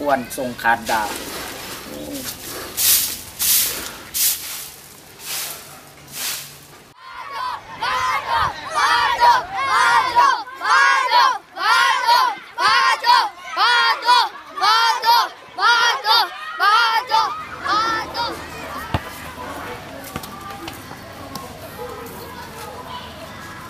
อ้วนทรงขาดดาบ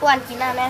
อ้วนกินน้ำไหม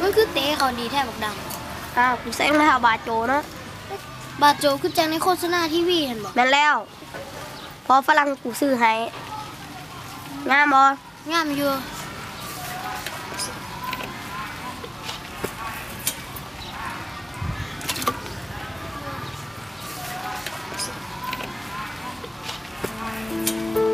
มันคือเตะเขาดีแท้บักด อ้าวกูแซงมาหาบาโจเนาะำบาดโจคือจังในโฆษณาทีวีเห็นบอกแม่นแล้ว พอฝรั่งกูซื้อให้งามบ่งามอยู่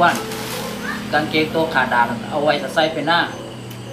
วนกางเกงตัวขาดดาบเอาไว้จะใส่เป็นหน้า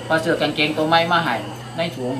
พอเสือกางเกงตัวไม้มาให้ในถุง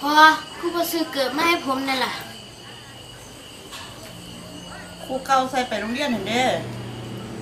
พอคือบ่ซื้อเกิดมาให้ผมนั่นล่ะครูเก่าใส่ไปโรงเรียนเห็นเด้อ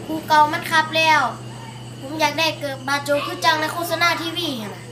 ครูเก่ามันครับแล้ว ผมอยากได้เกิดบาดโจคือจังในโฆษณาทีวีเห็นน่ะ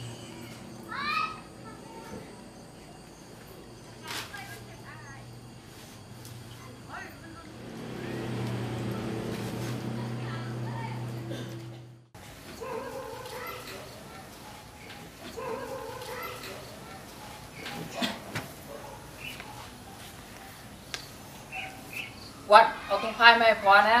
วัด เอาตรงพายไม่พอนะ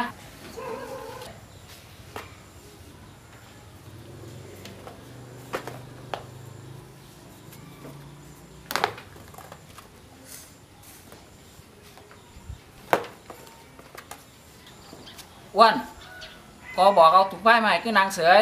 อ้วนพอบอกเอาถุงผ้าใหม่คือนางเสย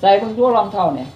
ใส่เพิ่งทั่วรองเท้าเนี่ย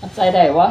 มันใส่ได้วะ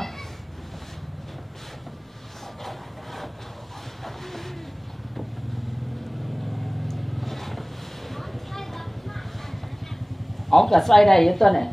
เอากระใส่ได้อยังตัวเนี่ย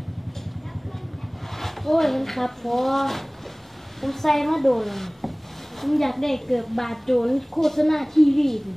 โอ้ยมันครับพอผมใส่มาโดนแล้วผมอยากได้เกิดบาดโจนโฆษณาทีวีพุ่น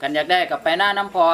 กันอยากได้กับไปหน้าน้ำพอ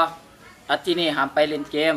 อาทิตย์นี้หามไปเล่นเกม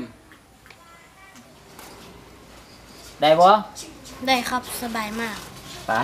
ได้บ่ได้ครับสบายมาก ปะ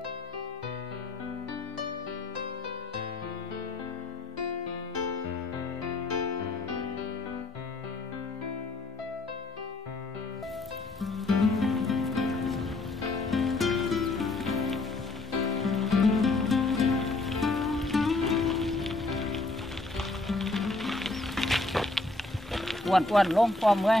อ้วนอ้วนลงพร้อมเมื่อย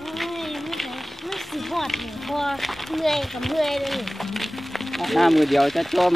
โอ้ยมันสิมันสิฮอดนี่พอเมื่อยกับเมื่อยเลยนี่หน้ามือเดียวจะจม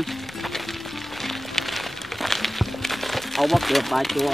เอามาเกือบปลาจัว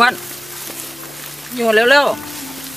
วนอยู่เร็ว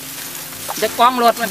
ๆจะกล้องรถมัน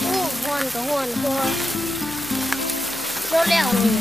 โอ้ฮอนก็หอนพอโดนแล้วนี่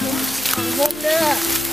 ผมของผมเด้อ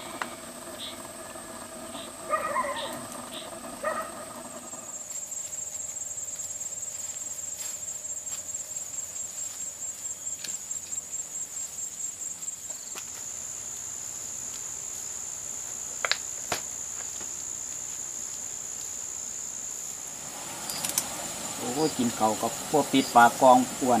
โอ้กินเขากับพวกปิดปลากกองอ้วน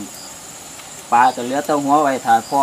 ปลาก็เหลือเต้าหัวไว้ถ่ายพอ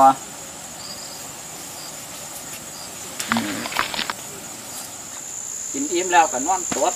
กินอิ่มแล้วก็นอนตด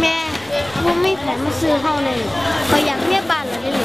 แม่ บ่มีแผนมาซื้อเฮาเลยเขาอยากเมียบ้านเล้วเด้อ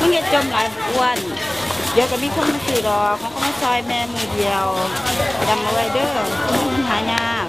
มึงอย่าจมหลายอ้วนเดี๋ยวก็มีคนมาซื้อดอกเขาก็มาซอยแม่มือเดียวจำเอาไว้เด้อมันหายาก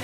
เ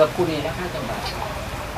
กือบคู่นี้ราคาจังบาท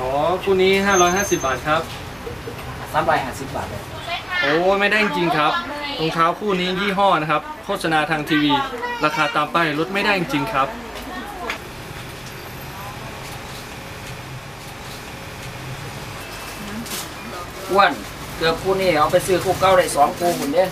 อ๋อคู่นี้ 550 บาทครับ สามร้อยห้าสิบบาทเลยโอ้ไม่ได้จริงๆครับรองเท้าคู่นี้ยี่ห้อนะครับ โฆษณาทางทีวี ราคาตามป้ายลดไม่ได้จริงๆครับ อ้วนเกือบคู่นี้เอาไปซื้อคู่เก่าได้สองคู่หุ่นเด้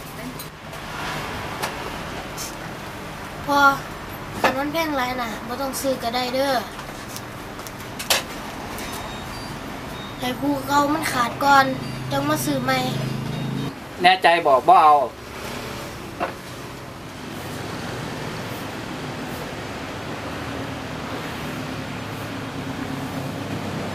พอคันมันแพงหลายน่ะบ่ต้องซื้อก็ได้เด้อ ให้ผู้เขามันขาดก่อนจังมาซื้อใหม่แน่ใจบอกบ่เอา